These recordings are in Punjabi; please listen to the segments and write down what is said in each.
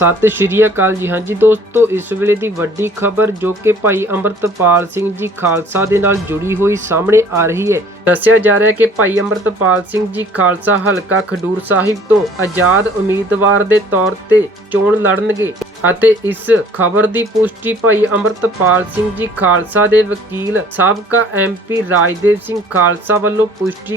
ਸਤਿ ਸ਼੍ਰੀ ਅਕਾਲ ਜੀ। ਹਾਂਜੀ ਦੋਸਤੋ, ਇਸ ਵੇਲੇ ਦੀ ਵੱਡੀ ਖਬਰ ਜੋ ਕਿ ਭਾਈ ਅੰਮ੍ਰਿਤਪਾਲ ਸਿੰਘ ਜੀ ਖਾਲਸਾ ਦੇ ਨਾਲ ਜੁੜੀ ਹੋਈ ਸਾਹਮਣੇ ਆ ਰਹੀ ਹੈ। ਦੱਸਿਆ ਜਾ ਰਿਹਾ ਹੈ ਕਿ ਭਾਈ ਅੰਮ੍ਰਿਤਪਾਲ ਸਿੰਘ ਜੀ ਖਾਲਸਾ ਹਲਕਾ ਖਡੂਰ ਸਾਹਿਬ ਤੋਂ ਆਜ਼ਾਦ ਉਮੀਦਵਾਰ ਦੇ ਤੌਰ ਤੇ ਚੋਣ ਲੜਨਗੇ। ਅਤੇ ਇਸ ਖਬਰ ਦੀ ਪੁਸ਼ਟੀ ਭਾਈ ਅੰਮ੍ਰਿਤਪਾਲ ਸਿੰਘ ਜੀ ਖਾਲਸਾ ਦੇ ਵਕੀਲ ਸਾਬਕਾ ਐਮਪੀ ਰਾਜਦੇਵ ਸਿੰਘ ਖਾਲਸਾ ਵੱਲੋਂ ਪੁਸ਼ਟੀ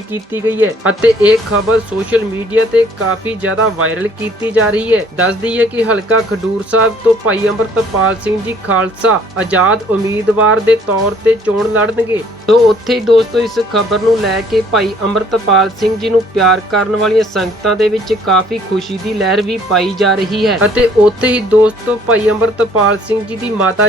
ਕੀਤੀ ਗਈ ਹੈ ਅਤੇ ਇਹ ਖਬਰ ਸੋਸ਼ਲ ਮੀਡੀਆ ਤੇ ਕਾਫੀ ਜ਼ਿਆਦਾ ਵਾਇਰਲ ਕੀਤੀ ਜਾ ਰਹੀ ਹੈ। ਦੱਸਦੀ ਹੈ ਕਿ ਹਲਕਾ ਖਡੂਰ ਸਾਹਿਬ ਤੋਂ ਭਾਈ ਅੰਮ੍ਰਿਤਪਾਲ ਸਿੰਘ ਜੀ ਖਾਲਸਾ ਆਜ਼ਾਦ ਉਮੀਦਵਾਰ ਦੇ ਤੌਰ ਤੇ ਚੋਣ ਲੜਨਗੇ। ਤੋਂ ਉੱਥੇ ਹੀ ਦੋਸਤੋ ਇਸ ਖਬਰ ਨੂੰ ਲੈ ਕੇ ਭਾਈ ਅੰਮ੍ਰਿਤਪਾਲ ਸਿੰਘ ਜੀ ਨੂੰ ਪਿਆਰ ਕਰਨ ਵਾਲੀਆਂ ਸੰਗਤਾਂ ਦੇ ਵਿੱਚ ਕਾਫੀ ਖੁਸ਼ੀ ਦੀ ਲਹਿਰ ਵੀ ਪਾਈ ਜਾ ਰਹੀ ਹੈ ਅਤੇ ਉੱਥੇ ਹੀ ਦੋਸਤ ਭਾਈ ਅੰਮ੍ਰਿਤਪਾਲ ਸਿੰਘ ਜੀ ਦੀ ਮਾਤਾ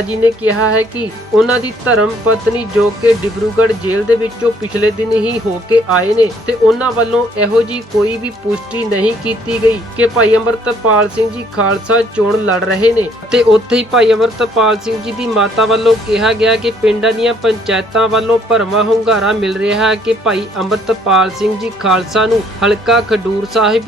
ਜੀ ਨੇ ਕਿਹਾ ਹੈ ਕਿ ਉਹਨਾਂ ਦੀ ਧਰਮ ਪਤਨੀ ਜੋ ਕਿ ਡਿਬਰੂਗੜ੍ਹ ਜੇਲ੍ਹ ਦੇ ਵਿੱਚੋਂ ਪਿਛਲੇ ਦਿਨ ਹੀ ਹੋ ਕੇ ਆਏ ਨੇ ਤੇ ਉਹਨਾਂ ਵੱਲੋਂ ਇਹੋ ਜੀ ਕੋਈ ਵੀ ਪੁਸ਼ਟੀ ਨਹੀਂ ਕੀਤੀ ਗਈ ਕਿ ਭਾਈ ਅੰਮ੍ਰਿਤਪਾਲ ਸਿੰਘ ਜੀ ਖਾਲਸਾ ਚੋਣ ਲੜ ਰਹੇ ਨੇ। ਤੇ ਉੱਥੇ ਹੀ ਭਾਈ ਅੰਮ੍ਰਿਤਪਾਲ ਸਿੰਘ ਜੀ ਦੀ ਮਾਤਾ ਵੱਲੋਂ ਕਿਹਾ ਗਿਆ ਕਿ ਪਿੰਡਾਂ ਦੀਆਂ ਪੰਚਾਇਤਾਂ ਵੱਲੋਂ ਭਰਵਾਂ ਹੁੰਗਾਰਾ ਮਿਲ ਰਿਹਾ ਹੈ ਕਿ ਭਾਈ ਅੰਮ੍ਰਿਤਪਾਲ ਸਿੰਘ ਜੀ ਖਾਲਸਾ ਨੂੰ ਹਲਕਾ ਖਡੂਰ ਸਾਹਿਬ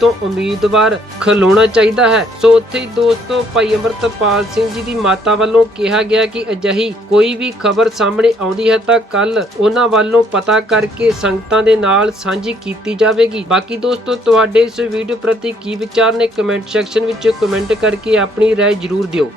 ਤੋਂ ਉਮੀਦਵਾਰ ਖਲੋਣਾ ਚਾਹੀਦਾ ਹੈ। ਸੋ ਉੱਥੇ ਦੋਸਤੋ ਭਾਈ ਅੰਮ੍ਰਿਤਪਾਲ ਸਿੰਘ ਜੀ ਦੀ ਮਾਤਾ ਵੱਲੋਂ ਕਿਹਾ ਗਿਆ ਕਿ ਅਜਿਹੀ ਕੋਈ ਵੀ ਖਬਰ ਸਾਹਮਣੇ ਆਉਂਦੀ ਹੈ ਤਾਂ ਕੱਲ ਉਹਨਾਂ ਵੱਲੋਂ ਪਤਾ ਕਰਕੇ ਸੰਗਤਾਂ ਦੇ ਨਾਲ ਸਾਂਝੀ ਕੀਤੀ ਜਾਵੇਗੀ। ਬਾਕੀ ਦੋਸਤੋ, ਤੁਹਾਡੇ ਇਸ ਵੀਡੀਓ ਪ੍ਰਤੀ ਕੀ ਵਿਚਾਰ ਨੇ? ਕਮੈਂਟ ਸੈਕਸ਼ਨ ਵਿੱਚ ਕਮੈਂਟ ਕਰਕੇ ਆਪਣੀ ਰਾਏ ਜ਼ਰੂਰ ਦਿਓ।